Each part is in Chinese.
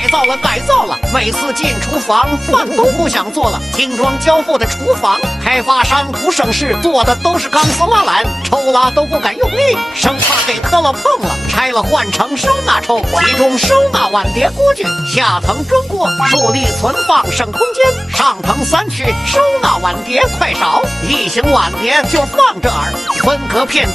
改造了，改造了！每次进厨房，饭都不想做了。精装交付的厨房，开发商图省事，做的都是钢丝拉篮，抽拉都不敢用力，生怕给磕了碰了。拆了换成收纳抽，其中收纳碗碟锅具，下层中锅，竖立存放省空间；上层三区收纳碗碟快勺，一型碗碟就放这儿，分隔片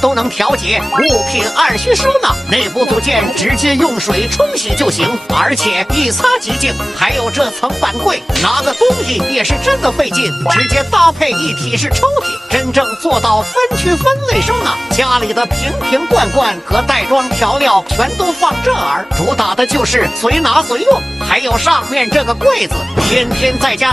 都能调节，物品按需收纳，内部组件直接用水冲洗就行，而且一擦即净。还有这层板柜，拿个东西也是真的费劲，直接搭配一体式抽屉，真正做到分区分类收纳。家里的瓶瓶罐罐和袋装调料全都放这儿，主打的就是随拿随用。还有上面这个柜子，天天在家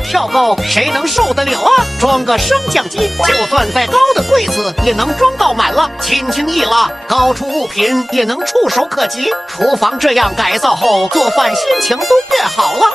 跳高，谁能受得了啊？装个升降机，就算再高的柜子也能装到满了，轻轻一拉，高处物品也能触手可及。厨房这样改造后，做饭心情都变好了。